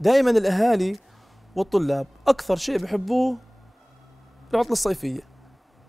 دائما الأهالي والطلاب أكثر شيء بحبوه العطلة الصيفية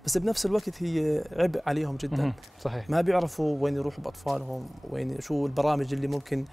بس بنفس الوقت هي عبء عليهم جدا. صحيح ما بيعرفوا وين يروحوا بأطفالهم وين شو البرامج اللي ممكن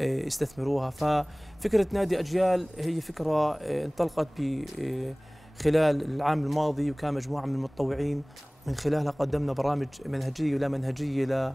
آه، يستثمروها ففكرة نادي أجيال هي فكرة آه، انطلقت ب آه، خلال العام الماضي وكان مجموعة من المتطوعين من خلالها قدمنا برامج منهجية ولا منهجية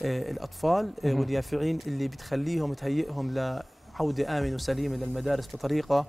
للاطفال. واليافعين اللي بتخليهم تهيئهم لعوده امنه وسليمه للمدارس بطريقة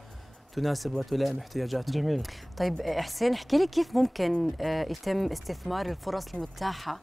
تناسب وتلائم احتياجاتهم جميل. طيب آه، حسين احكي لي كيف ممكن آه، يتم استثمار الفرص المتاحة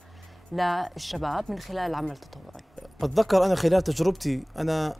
للشباب من خلال العمل التطوعي بتذكر أنا خلال تجربتي أنا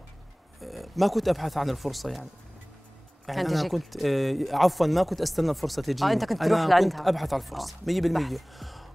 آه، ما كنت أبحث عن الفرصة يعني. يعني أنا تجيك. كنت عفوا ما كنت أستنى الفرصة تجيني. آه، أنت كنت أنا تروح كنت لعندها. أبحث عن الفرصة 100% بحث.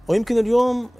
ويمكن اليوم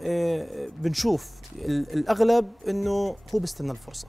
بنشوف ال- الأغلب إنه هو بيستنى الفرصة.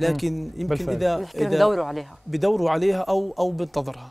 لكن يمكن بالفعل. اذا إذا ندوروا عليها. بدوروا عليها أو أو بنتظرها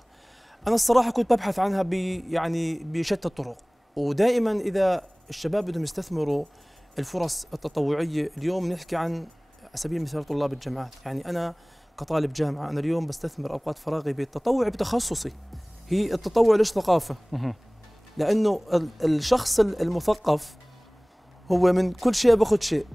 أنا الصراحة كنت ببحث عنها ب يعني بشتى الطرق. ودائما إذا الشباب بدهم يستثمروا الفرص التطوعية اليوم نحكي عن على سبيل المثال طلاب الجامعات. يعني أنا كطالب جامعة أنا اليوم بستثمر أوقات فراغي بالتطوع بتخصصي. هي التطوع ليش ثقافة. لأنه ال- الشخص ال- المثقف هو من كل شيء باخذ شيء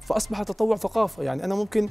فأصبح التطوع ثقافة. يعني أنا ممكن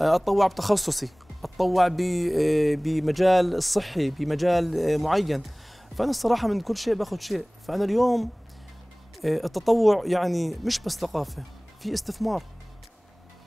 أتطوع بتخصصي أتطوع آه، بمجال الصحي بمجال آه، معين. فأنا الصراحة من كل شيء باخذ شيء. فأنا اليوم آه، التطوع يعني مش بس ثقافة في استثمار.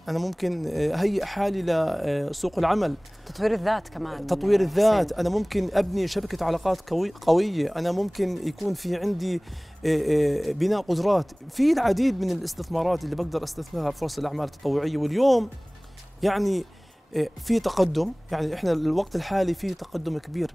أنا ممكن آه، أهيئ حالي لسوق العمل. تطوير الذات كمان تطوير آه، الذات. حسين. أنا ممكن أبني شبكة علاقات قوي قوية. أنا ممكن يكون في عندي آه، آه، بناء قدرات. في العديد من الاستثمارات اللي بقدر أستثمرها في فرص الأعمال التطوعية. واليوم يعني آه، في تقدم. يعني إحنا الوقت الحالي في تقدم كبير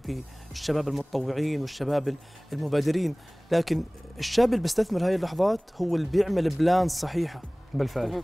بالشباب المتطوعين والشباب المبادرين. لكن الشاب اللي بيستثمر هاي اللحظات هو اللي بيعمل plan صحيحة. بالفعل.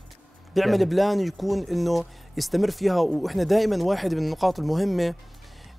بيعمل يعني. plan يكون إنه يستمر فيها. وإحنا دائما واحد من النقاط المهمة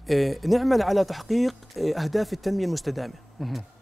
آه، نعمل على تحقيق آه، أهداف التنمية المستدامة.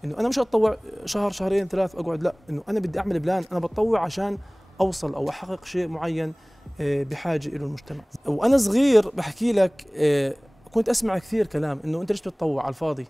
إنه أنا مش أتطوع شهر شهرين ثلاث أقعد. لا. إنه أنا بدي أعمل بلان. أنا بتطوع عشان أوصل أو أحقق شيء معين آه، بحاجة له المجتمع. وأنا صغير بحكي لك آه، كنت أسمع كثير كلام إنه أنت ليش بتتطوع على الفاضي؟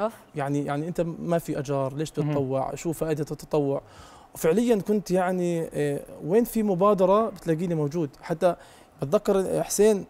أوف. يعني يعني أنت ما في أجار ليش. تتطوع؟ شو فائدة التطوع؟ وفعليا كنت يعني آه، وين في مبادرة بتلاقيني موجود. حتى بتذكر حسين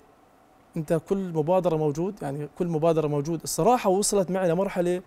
أنت كل مبادرة موجود يعني كل مبادرة موجود. الصراحة وصلت معي لمرحلة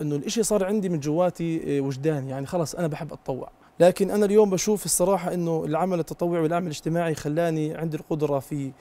إنه الإشي صار عندي من جواتي وجدان. يعني خلص أنا بحب أتطوع. لكن أنا اليوم بشوف الصراحة إنه العمل التطوعي والعمل الاجتماعي خلاني عندي القدرة في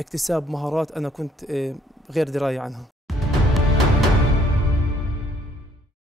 اكتساب مهارات أنا كنت آه، غير دراية عنها.